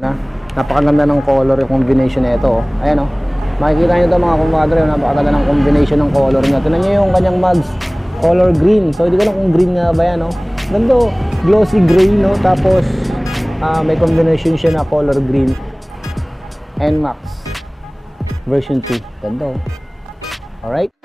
na napakaganda ng color yung combination nito oh. ayan oh. Makikita nyo ito mga kumpadre oh, napakaganda ng combination ng color niya. Tinan nyo yung kanyang mugs. Color green. So hindi ko alam kung green nga ba yan oh. Ganda oh. Glossy gray no? Tapos ah, may combination siya na color green. NMAX version 2 ganda oh. Alright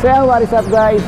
So yan, what is up guys?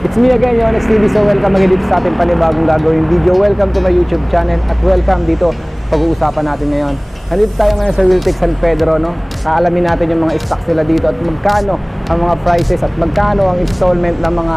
It's me again, Yonex TV. So welcome again dito sa ating panibagong gagawin video. Welcome to my YouTube channel at welcome dito pag-uusapan natin ngayon. Nandito tayo ngayon sa Wiltec San Pedro, no? Kaalamin natin yung mga stocks nila dito at magkano ang mga prices at magkano ang installment ng mga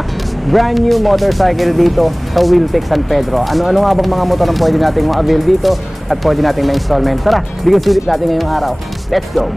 brand new motorcycle dito sa Wiltec San Pedro. Ano-ano nga bang mga motor ang pwede nating ma-avail dito at pwede nating ma-installment? Tara, bigyan silip natin ngayong araw. Let's go!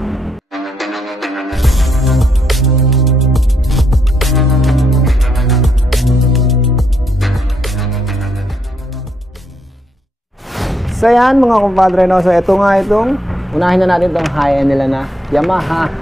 So yan mga kumpadre no. So ito nga itong unahin na natin itong high-end nila na Yamaha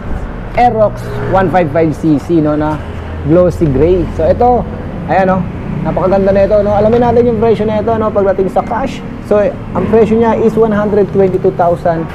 Aerox 155cc no na glossy gray. So ito, ayan no. Napakaganda na ito no. Alamin natin yung presyo na ito no pagdating sa cash. So ang presyo niya is 122,400.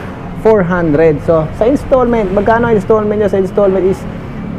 So sa installment, magkano installment niya sa installment is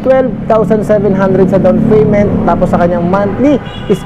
12,700 sa down payment tapos sa kanyang monthly is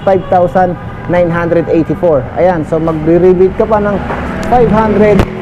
5,984 ayan so magre-rebate ka pa ng 500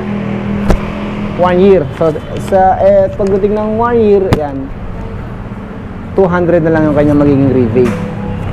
one year. So sa eh, pagdating ng one year ayan 200 na lang yung kanyang magiging rebate.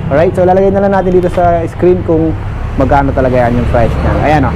Alright so lalagay na lang natin dito sa screen kung magkano talaga yan yung price niya. Ayan o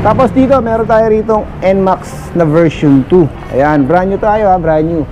tapos dito meron tayo rito NMAX na version 2 ayan brand new tayo ha brand new.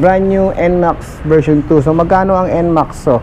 Brand new NMAX version 2 so magkano ang NMAX so?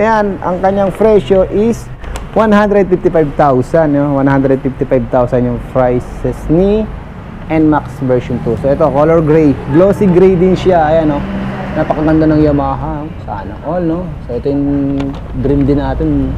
Ayan ang kanyang presyo is 155,000 no? 155,000 yung prices ni NMAX version 2 so ito color gray. Glossy gray din siya. Ayan no? Napakaganda ng Yamaha sana all no? So ito yung dream din natin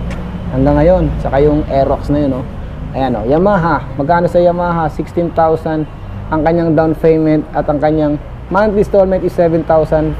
hanggang ngayon. Saka yung Aerox na yun no? Ayan no? Yamaha. Magkano sa Yamaha? 16,000 ang kanyang down payment at ang kanyang monthly installment is 7,530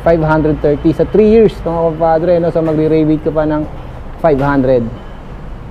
sa 3 years mga kapadre no? so magre-rebate ka pa ng 500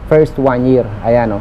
first 1 year. Ayan o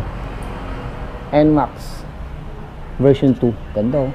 NMAX. Version 2 ganda o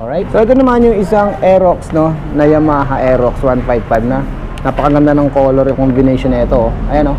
alright. So ito naman yung isang Aerox no? Na Yamaha Aerox 155 na. Napakaganda ng color yung combination na ito oh. ayan o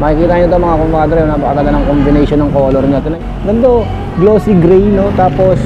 makikita nyo ito mga kapadre napakaganda ng combination ng color niya. Ganda o glossy gray no? Tapos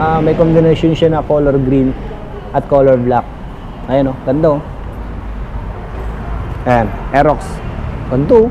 uh, may combination siya na color green at color black. Ayan oh, ganda o ayan, Aerox. Ganito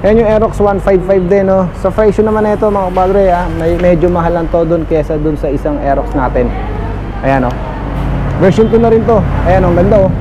ayan yung Aerox 155 din o sa presyo naman ito mga kapadre ah, may, medyo mahal lang to dun kesa dun sa isang Aerox natin. Ayan o version 2 na rin to. Ayan o, ganda o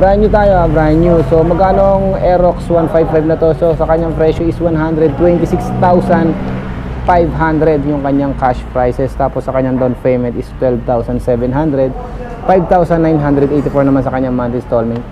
brand new tayo ah, brand new. So magkano ang Aerox 155 na to? So sa kanyang presyo is 126,000 500 yung kanyang cash prices. Tapos sa kanyang down payment is 12,700 5,984 naman sa kanyang monthly installment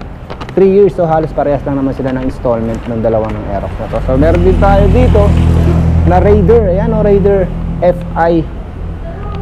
3 years so halos parehas lang naman sila ng installment ng dalawang ng Aerox na to. So meron din tayo dito na Raider. Ayan o Raider FI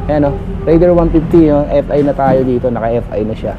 ayan o Raider 150 o FI na tayo dito. Naka FI na siya.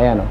Ayan o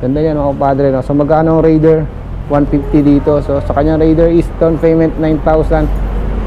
ganda yan mga padre no? so magkano ang Raider 150 dito? So sa kanyang Raider is down payment 9,000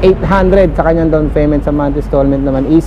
800 sa kanyang down payment sa monthly installment naman is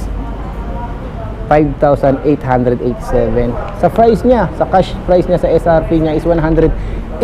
5,887 sa price niya sa cash price niya sa SRP niya is 118,200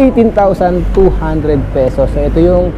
pesos. So ito yung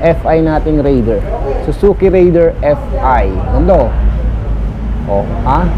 FI nating Raider. Suzuki Raider FI ano oh ha?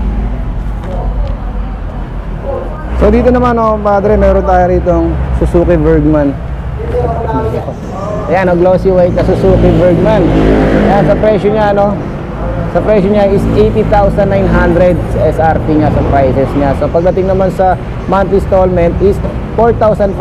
So dito naman oh padre meron tayo rito Suzuki Bergman. Ayan, no, glossy white na Suzuki Bergman. Ayan, sa presyo niya, no? Sa presyo niya is 80,900 SRP niya sa prices niya. So, pagdating naman sa monthly installment is 4,500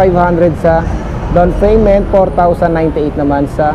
sa down payment, 4,098 naman sa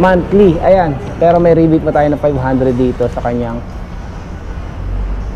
monthly. Ayan, pero may rebate pa tayo na 500 dito sa kanyang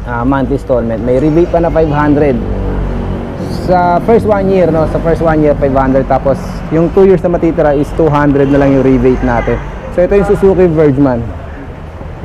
uh, monthly installment. May rebate pa na 500 sa first one year no sa first one year 500 tapos yung 2 years na matitira is 200 na lang yung rebate natin so ito yung Suzuki Vergeman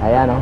ayan no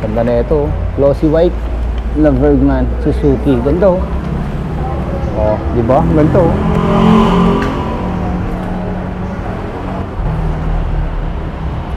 ganda na ito Glossy white na Bergman Suzuki. Ganda oh. Oh, di ba? Ganda oh.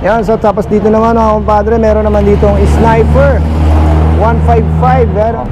Yan, so tapos dito naman mga kumpadre, meron naman dito ang Sniper 155, pero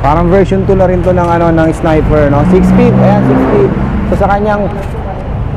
parang version 2 na rin to ng ano ng Sniper, no? 6 speed, ayan 6 speed. So sa kanyang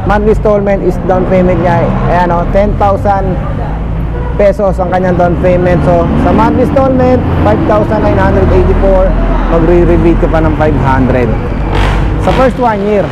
monthly installment is down payment niya, ayan no, 10,000 pesos ang kanyang down payment. So sa monthly installment, 5,984, magre-rebate ka pa ng 500. Sa first one year,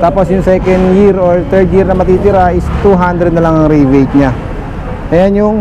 tapos yung second year or third year na matitira is 200 na lang ang rebate niya. Ayan yung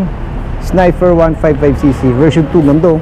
Sniper 155cc version 2 gando.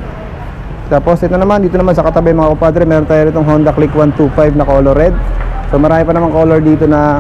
Tapos ito naman, dito naman sa katabi mga kupadre, meron tayo itong Honda Click 125 na color red. So marami pa naman color dito na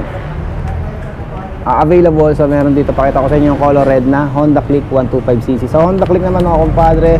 ah, available. So meron dito, pakita ko sa inyo yung color red na Honda Click 125cc. So Honda Click naman mga kumpadre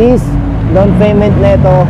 is down payment nito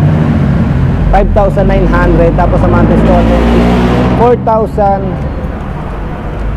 5,900 tapos sa monthly installment is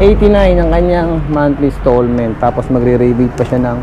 4,089 ang kanyang monthly installment tapos magre-rebate pa siya ng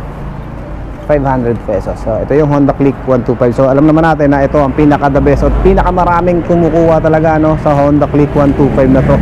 500 pesos. So ito yung Honda Click 125. So alam naman natin na ito ang pinaka the best at pinakamaraming kumukuha talaga no sa Honda Click 125 na to.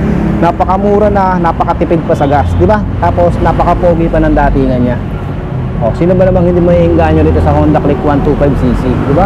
Napakamura na, napakatipid pa sa gas, di ba? Tapos napakapogi pa ng datingan niya. Oh, sino ba namang hindi maiengganyo dito sa Honda Click 125cc, di ba?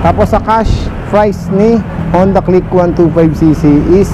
Tapos sa cash price ni Honda Click 125cc is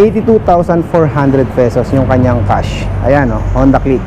82,400 pesos yung kanyang cash. Ayan oh, Honda Click.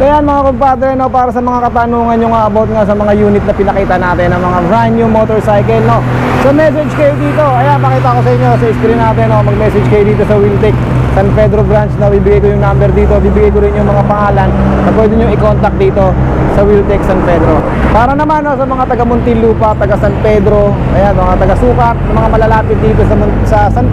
So yan mga kumpadre, no, para sa mga katanungan nyo nga about nga sa mga unit na pinakita natin ng mga brand new motorcycle, no. So message kayo dito, ayan, pakita ko sa inyo sa screen natin, no, mag-message kayo dito sa Wiltec San Pedro branch, no, bibigay ko yung number dito, bibigay ko rin yung mga pangalan na pwede nyo i-contact dito sa Wiltec San Pedro. Para naman no, sa mga taga Muntinlupa, taga San Pedro, ayan, mga taga Sukat, mga malalapit dito sa, sa San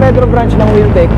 Pedro branch ng Wiltec,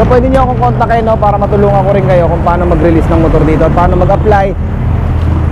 So pwede nyo akong kontakin no, para matulungan ko rin kayo kung paano mag-release ng motor dito at paano mag-apply.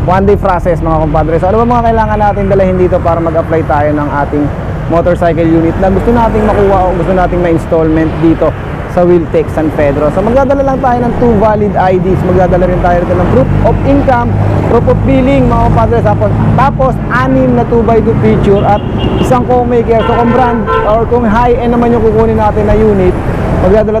One day process mga kumpadre. So ano ba mga kailangan natin dalahin dito para mag-apply tayo ng ating motorcycle unit na gusto nating makuha o gusto nating ma-installment dito sa Wiltec San Pedro. So magdadala lang tayo ng two valid IDs. Magdadala rin tayo ng proof of income, proof of billing mga kumpadre. Tapos, tapos anim na 2x2 feature at isang co-maker. So kung brand or kung high-end naman yung kukunin natin na unit, magdadala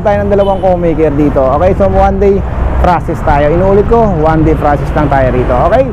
tayo ng dalawang co-maker dito. Okay, so one day process tayo. Inuulit ko, one day process lang tayo rito. Okay?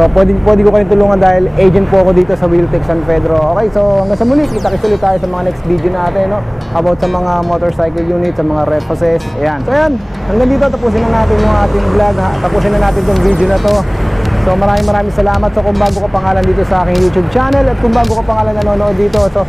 So, pwede, pwede ko kayong tulungan dahil agent po ako dito sa Wheeltech San Pedro. Okay, so hanggang sa muli, kita-kits tayo sa mga next video natin, no? About sa mga motorcycle units, sa mga reposes. Ayan. So, ayan. Hanggang dito, tapusin na natin yung ating vlog. Ha? Tapusin na natin itong video na to. So, maraming maraming salamat. So, kung bago ka pangalan dito sa aking YouTube channel at kung bago ka pangalan nanonood dito, so,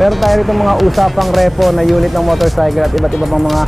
meron tayo rito mga usapang repo na unit ng motorcycle at iba't iba pang mga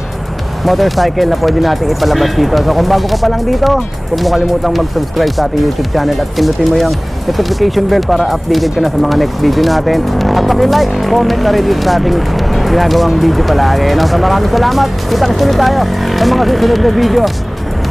motorcycle na pwede nating ipalabas dito. So kung bago ka pa lang dito, huwag mo kalimutang mag-subscribe sa ating YouTube channel at pindutin mo yung notification bell para updated ka na sa mga next video natin. At paki-like, comment na rin dito sa ating ginagawang video palagi. No? So maraming salamat. Kita-kits ulit tayo sa mga susunod na video.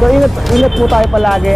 So ingat, ingat po tayo palagi.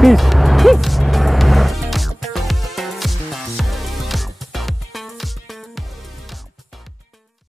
Peace. Peace.